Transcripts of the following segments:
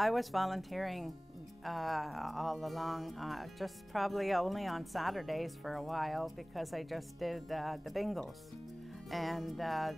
I was volunteering uh, all along, uh, just probably only on Saturdays for a while because I just did uh, the bingos. And uh,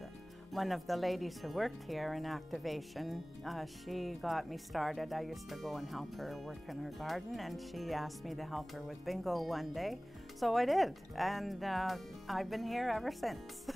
one of the ladies who worked here in activation, uh, she got me started. I used to go and help her work in her garden and she asked me to help her with bingo one day. So I did and uh, I've been here ever since.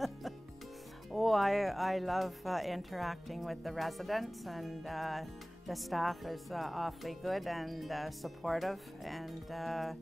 oh, I, I love interacting with the residents and the staff is uh, awfully good and uh, supportive and uh,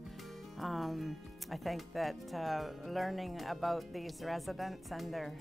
um, I think that uh, learning about these residents and their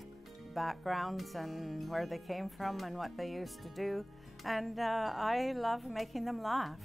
backgrounds and where they came from and what they used to do and uh, I love making them laugh.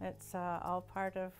It's uh, all part of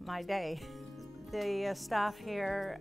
my day. the staff here,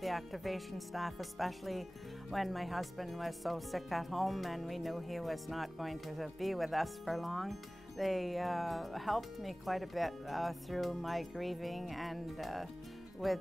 the activation staff especially, when my husband was so sick at home and we knew he was not going to be with us for long. They uh, helped me quite a bit uh, through my grieving and uh, with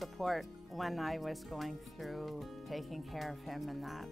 support when I was going through taking care of him and that.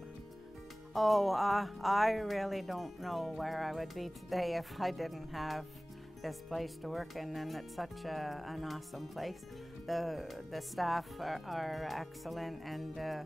Oh, uh, I really don't know where I would be today if I didn't have this place to work in and it's such a, an awesome place. The, the staff are, are excellent and uh,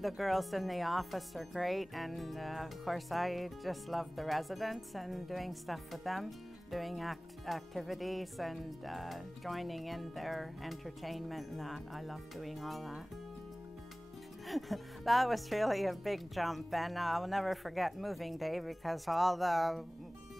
the girls in the office are great and uh, of course I just love the residents and doing stuff with them, doing act activities and uh, joining in their entertainment and that. I love doing all that. that was really a big jump and I'll never forget moving day because all the,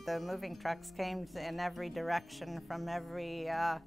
the moving trucks came in every direction from every uh,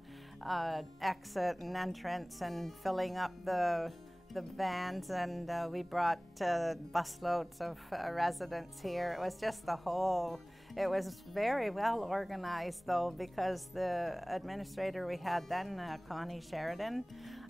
uh exit and entrance and filling up the the vans and uh, we brought uh, busloads of uh, residents here. It was just the whole, it was very well organized though because the administrator we had then, uh, Connie Sheridan,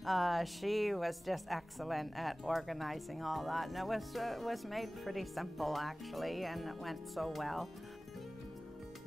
uh, she was just excellent at organizing all that and it was, uh, was made pretty simple actually and it went so well.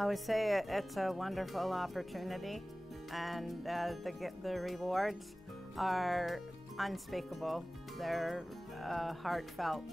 I would say it's a wonderful opportunity and the, the rewards are unspeakable. They're uh, heartfelt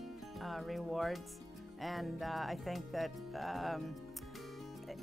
uh, rewards, and uh, I think that um,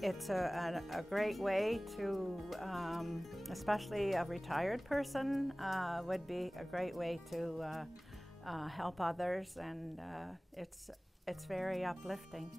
it's a, a, a, great way to, um, especially a retired person, uh, would be a great way to uh, uh, help others, and it's, it's very uplifting.